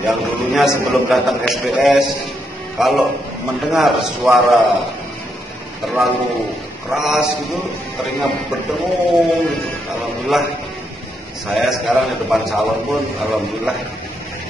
yang dulunya sebelum datang SBS kalau mendengar suara terlalu keras gitu telinga berdengung gitu. alhamdulillah saya sekarang di depan calon pun alhamdulillah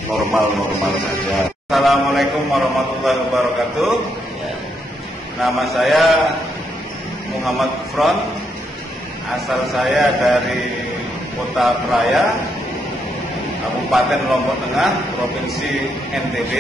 normal-normal saja. Assalamualaikum warahmatullahi wabarakatuh. Nama saya Muhammad Kufron asal saya dari Kota Peraya Kabupaten Lombok Tengah Provinsi NTB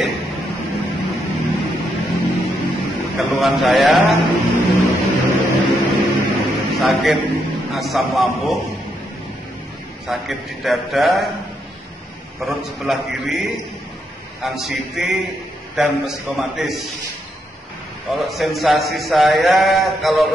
keluhan saya sakit asam lambung, sakit di dada, perut sebelah kiri, anxiety, dan psikomatis. Kalau sensasi saya, kalau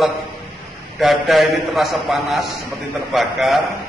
dada ini terasa panas seperti terbakar,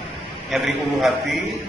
nyeri ulu hati,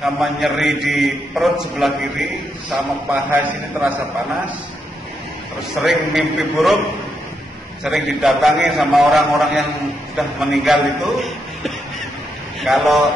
sama nyeri di perut sebelah kiri, sama paha sini terasa panas, terus sering mimpi buruk, sering didatangi sama orang-orang yang sudah meninggal itu. Kalau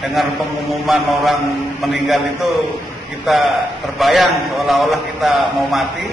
dengar pengumuman orang meninggal itu kita terbayang seolah-olah kita mau mati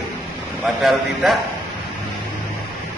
padahal tidak.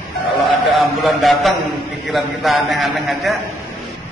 Kalau ada ambulan datang pikiran kita aneh-aneh aja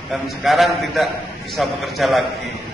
dan sekarang tidak bisa bekerja lagi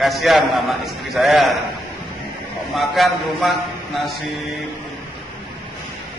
kasihan anak istri saya makan rumah nasi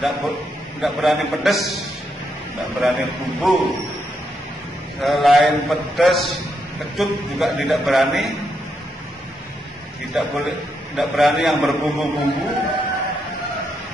tidak berani pedas, nggak berani bumbu. Selain pedas, kecut juga tidak berani. Tidak boleh, tidak berani yang berbumbu-bumbu.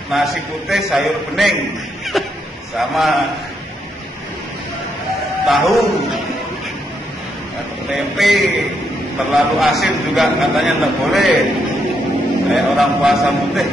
Nasi putih, sayur bening, sama tahu, tempe, terlalu asin juga katanya tidak boleh. Kayak orang puasa putih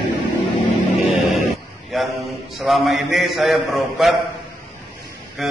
yang selama ini saya berobat ke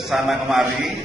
sana kemari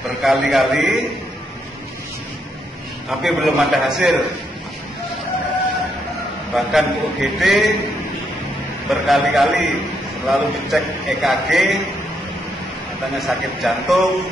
berkali-kali tapi belum ada hasil bahkan UGD berkali-kali selalu dicek EKG katanya sakit jantung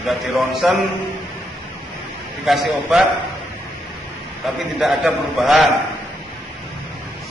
sudah di ronsen dikasih obat tapi tidak ada perubahan.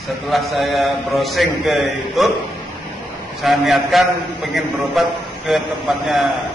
Setelah saya browsing ke YouTube saya niatkan ingin berobat ke tempatnya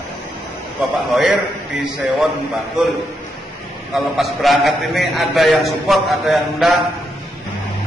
Bapak Hoir di Sewon Bantul. Kalau pas berangkat ini ada yang support ada yang enggak.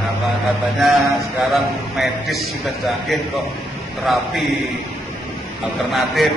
Apa katanya sekarang medis sudah canggih kok terapi alternatif.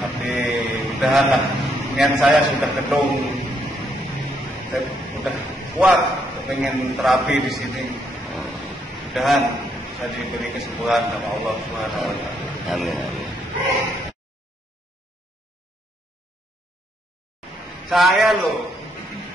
Tapi udah niat saya sudah gedung saya udah kuat pengen terapi di sini. Mudahan saya diberi kesembuhan sama Allah Subhanahu wa taala. Amin. Saya loh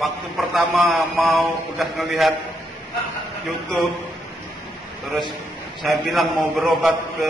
waktu pertama mau udah ngelihat YouTube terus saya bilang mau berobat ke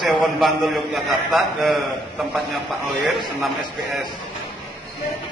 Sewon Bantul Yogyakarta ke tempatnya Pak Oyer senam SPS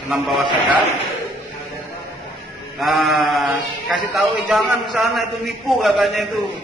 senam bawah sadar Nah, kasih tahu jangan sana itu nipu katanya itu.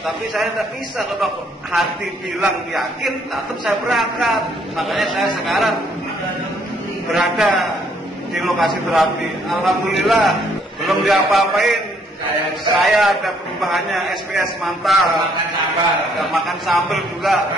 Tapi saya tidak bisa kalau hati bilang yakin, tetap saya berangkat. Makanya saya sekarang berada di lokasi terapi. Alhamdulillah belum diapa-apain. Saya ada perubahannya SPS mantap. Makan sambal juga.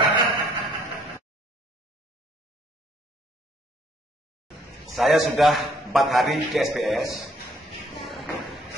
Saya sudah empat hari di SPS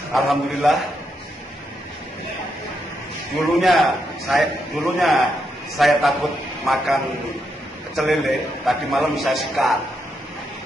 Alhamdulillah. Dulunya saya dulunya saya takut makan pecel lele tadi malam saya sikat.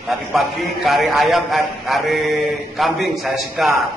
Tadi pagi kari ayam kari kambing saya sikat.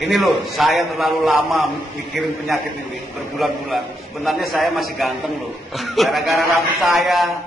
Ini loh saya terlalu lama mikirin penyakit ini berbulan-bulan. Sebenarnya saya masih ganteng loh. Gara-gara rambut saya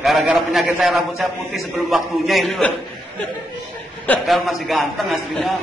gara-gara penyakit saya rambut saya putih sebelum waktunya ini loh Padahal masih ganteng aslinya.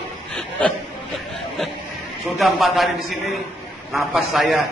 Sudah empat hari di sini, napas saya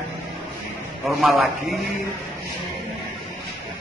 normal lagi.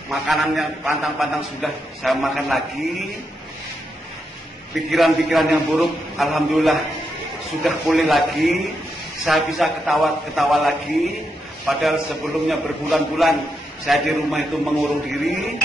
Makanannya pantang-pantang sudah saya makan lagi. Pikiran-pikiran yang buruk, alhamdulillah sudah pulih lagi. Saya bisa ketawa-ketawa lagi. Padahal sebelumnya berbulan-bulan saya di rumah itu mengurung diri.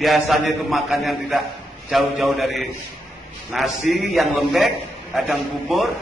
Biasanya itu makan yang tidak jauh-jauh dari nasi yang lembek, kadang bubur,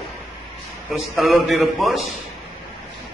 terus telur direbus,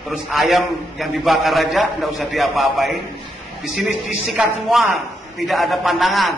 terus ayam yang dibakar aja, nggak usah diapa-apain. Di sini disikat semua, tidak ada pandangan.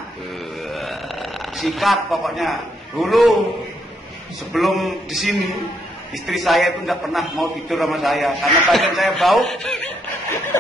Sikat pokoknya. Dulu sebelum di sini istri saya itu tidak pernah mau tidur sama saya karena badan saya bau,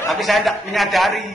tapi saya tidak menyadari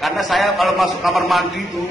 karena saya kalau masuk kamar mandi itu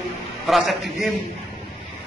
terasa dingin.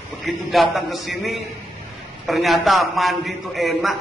Begitu datang ke sini ternyata mandi itu enak.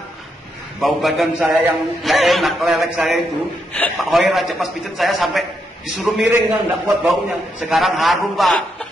Bau badan saya yang nggak enak, lelek saya itu, Pak Hoyer aja pas pijet saya sampai disuruh miring kan, nggak kuat baunya. Sekarang harum Pak,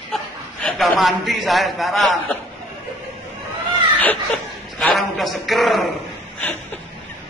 udah mandi saya sekarang. Sekarang udah seger.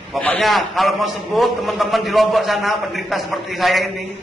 Pokoknya kalau mau sembuh teman-teman di Lombok sana penderita seperti saya ini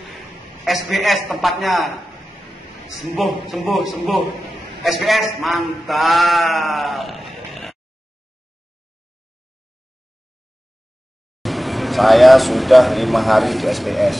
SBS tempatnya sembuh sembuh sembuh SBS mantap Saya sudah lima hari di SBS.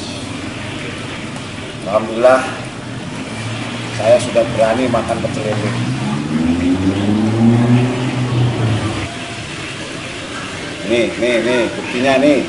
Alhamdulillah, saya sudah berani makan pecel lele. Nih, nih, nih, buktinya nih.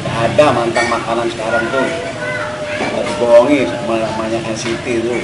Nggak ada mantan makanan sekarang tuh. Nggak dibohongi sama namanya NCT tuh.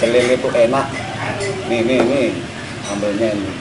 Pecel tuh enak. Nih, nih, nih, ambilnya ini.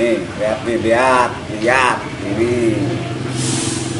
Nih, lihat nih, lihat, lihat, ini.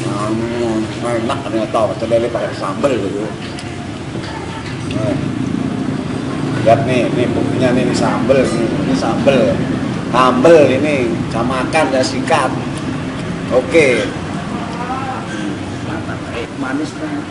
Hmm, enak ternyata pecel lele pakai sambal gitu. Nih. Lihat nih, ini buktinya nih, ini sambal, nih, ini sambal. Sambal ini, saya makan, saya sikat. Oke. manis kan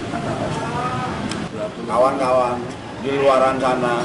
Kawan-kawan di luaran sana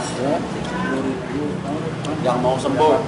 yang mau sembuh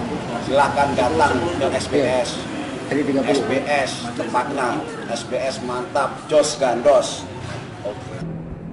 silahkan datang ke SBS. tadi 30 SBS tempatnya SBS mantap Jos Gandos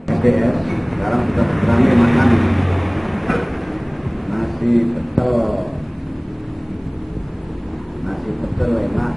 SBS sekarang kita berani makan nasi pecel nasi pecel enak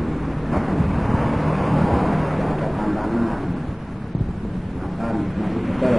ada pandangan makan nasi pecel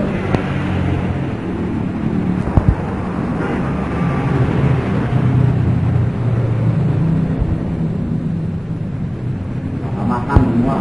Nah, makan semua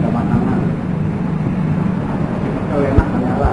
ada makanan pecel enak ternyata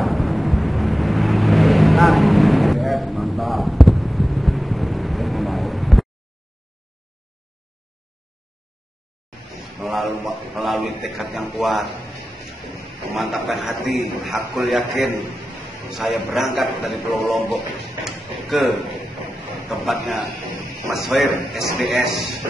enak yes mantap melalui melalui tekad yang kuat memantapkan hati hakul yakin. Saya berangkat dari Pulau Lombok ke tempatnya Mas Fair SBS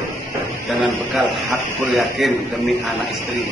dengan bekal hakul yakin demi anak istri.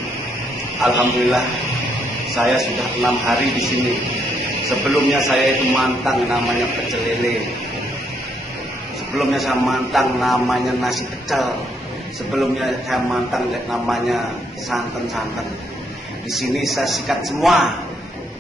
Alhamdulillah saya sudah enam hari di sini. Sebelumnya saya itu mantang namanya pecel lele. Sebelumnya saya mantang namanya nasi pecel sebelumnya saya mantang namanya santan-santan. Di sini saya sikat semua.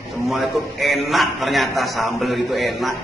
Semua itu enak ternyata sambal itu enak.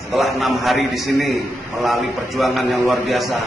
Setelah enam hari di sini melalui perjuangan yang luar biasa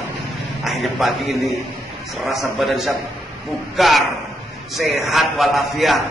akhirnya pagi ini serasa badan saya bugar sehat walafiat.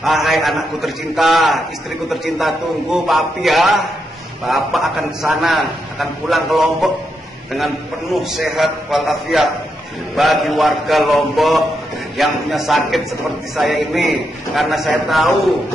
Ahai anakku tercinta, istriku tercinta, tunggu papi ya. Bapak akan ke sana, akan pulang ke Lombok dengan penuh sehat walafiat bagi warga Lombok yang punya sakit seperti saya ini. Karena saya tahu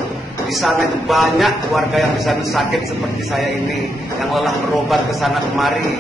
di sana itu banyak warga yang di sana sakit seperti saya ini yang lelah berobat ke sana kemari.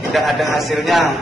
Tidak ada hasilnya.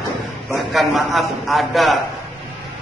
Bahkan maaf ada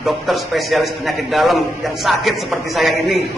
dokter spesialis penyakit dalam yang sakit seperti saya ini.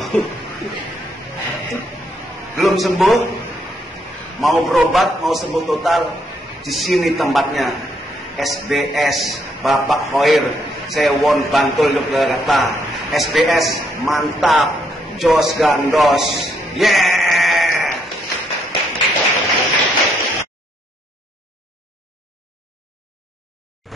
Belum sembuh mau berobat mau sembuh total di sini tempatnya SBS Bapak Hoir. Sewon Bantul Yogyakarta SBS mantap. Jos Gandos. Yeah!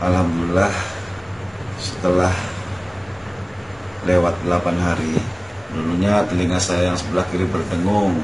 Alhamdulillah setelah lewat 8 hari dulunya telinga saya yang sebelah kiri berdengung.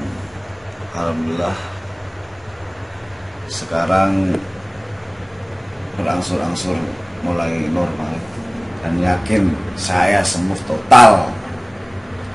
Alhamdulillah sekarang berangsur-angsur mulai normal. Dan yakin saya sembuh total.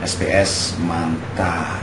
SPS mantap.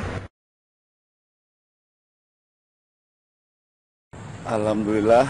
Alhamdulillah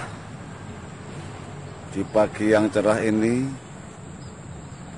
di pagi yang cerah ini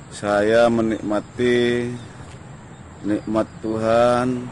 saya menikmati nikmat Tuhan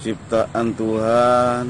ciptaan Tuhan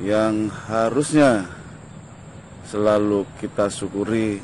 yang harusnya selalu kita syukuri.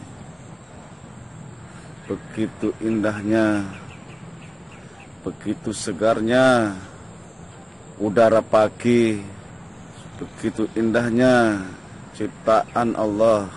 Begitu indahnya, begitu segarnya udara pagi begitu indahnya ciptaan Allah.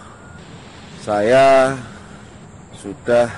Saya sudah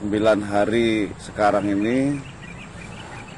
sembilan hari sekarang ini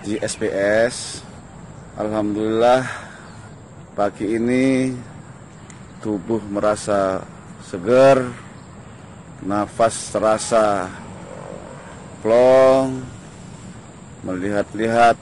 di SPS. Alhamdulillah pagi ini tubuh merasa segar, nafas terasa plong, melihat-lihat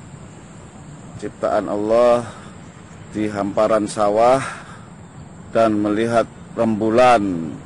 ciptaan Allah di hamparan sawah dan melihat rembulan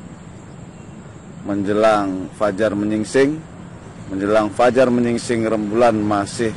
menjelang fajar menyingsing. Menjelang fajar menyingsing rembulan masih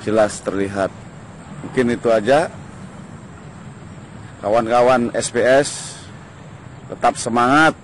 jelas terlihat. Mungkin itu aja kawan-kawan SPS tetap semangat.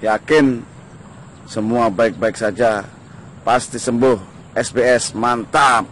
Yakin semua baik-baik saja. Pasti sembuh. SPS mantap.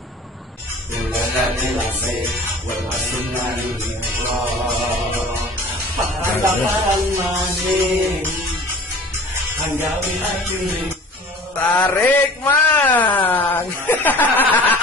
Tarik mang.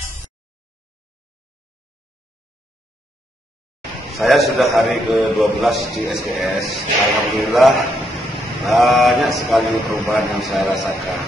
Saya sudah hari ke-12 di SKS. Alhamdulillah banyak sekali perubahan yang saya rasakan.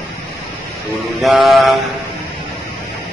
Dulunya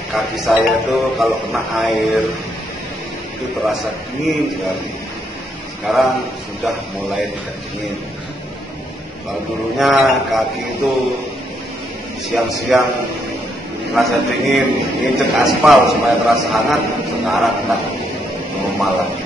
kaki saya tuh kalau kena air itu terasa dingin sekali. Sekarang sudah mulai tidak dingin. Kalau dulunya kaki itu siang-siang terasa dingin, nginjek aspal supaya terasa hangat, sekarang tak normal lagi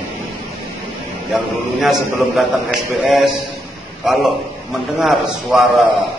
yang dulunya sebelum datang SPS kalau mendengar suara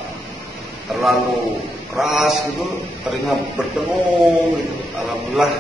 terlalu keras gitu telinga berdengung gitu. alhamdulillah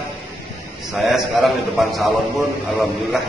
saya sekarang di depan salon pun alhamdulillah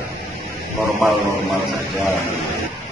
normal-normal saja.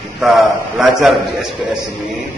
Kita belajar di SPS ini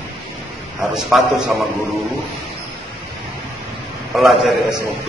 harus patuh sama guru pelajari SOP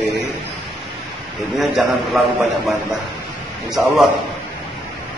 ini jangan terlalu banyak bantah. Insya Allah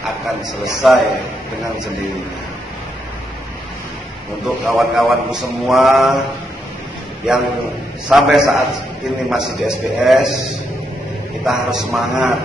akan selesai dengan sendirinya. Untuk kawan-kawanku semua yang sampai saat ini masih di SPS, kita harus semangat.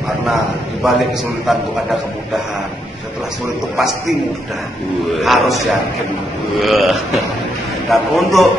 Karena di balik kesulitan itu ada kemudahan. Setelah sulit itu pasti mudah. Harus yakin. Dan untuk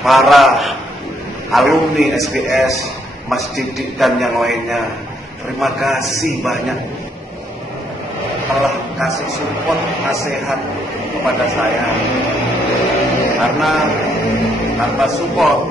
para alumni SPS, Mas Didik dan yang lainnya, Terima kasih banyak. Telah kasih support nasihat kepada saya. Karena tanpa support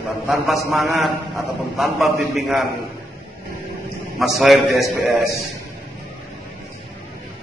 dan tanpa semangat ataupun tanpa bimbingan Mas Soer di SPS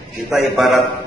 kita ibarat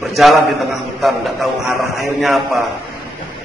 berjalan di tengah hutan tidak tahu arah airnya apa.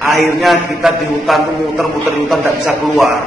Airnya kita di hutan muter-muter di hutan tidak bisa keluar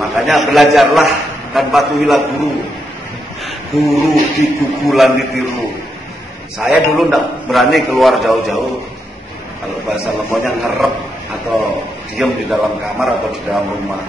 Makanya belajarlah dan patuhilah guru. Guru di gugulan ditiru. Saya dulu tidak berani keluar jauh-jauh. Kalau bahasa lembonya ngerep atau diem di dalam kamar atau di dalam rumah.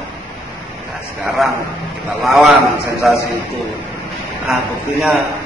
Nah, sekarang kita lawan sensasi itu. Nah, buktinya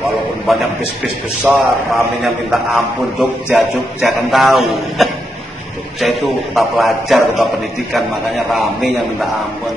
walaupun banyak bis-bis besar, ramenya minta ampun, Jogja, Jogja kan tahu. Jogja itu kota pelajar, kota pendidikan, makanya rame yang minta ampun.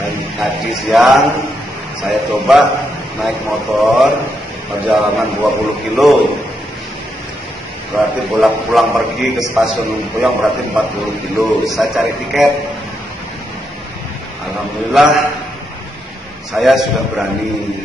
Dan tadi siang saya coba naik motor perjalanan 20 kilo. Berarti pulang pulang pergi ke stasiun Lumpuyang berarti 40 kilo. Saya cari tiket. Alhamdulillah saya sudah berani.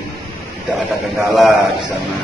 Tidak ada kendala di sana.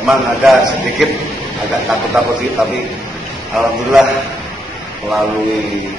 Memang ada sedikit agak takut-takut sih tapi Alhamdulillah melalui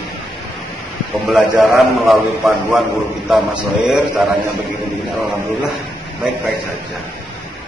pembelajaran melalui panduan guru kita Mas Soir caranya begini-begini Alhamdulillah baik-baik saja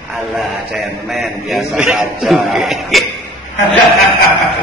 Alah, cemen, biasa saja.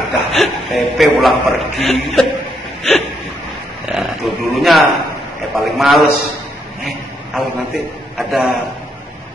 Udah, PP pulang pergi. Itu dulunya eh paling males. Eh, kalau nanti ada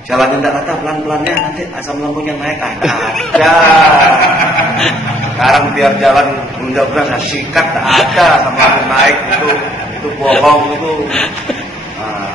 jalan yang tidak kata pelan-pelannya nanti asam lambungnya naik ada ada. Sekarang biar jalan bunda-bunda saya sikat tak ada asam lambung naik itu itu bohong itu. Nah,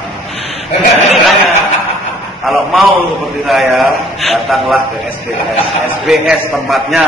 kalau mau seperti saya, datanglah ke SBS. SBS tempatnya.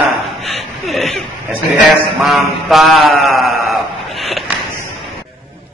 SBS mantap.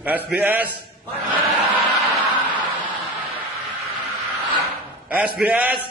SBS. SBS.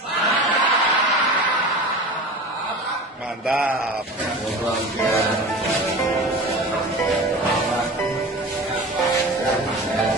Mantap.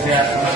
Sehat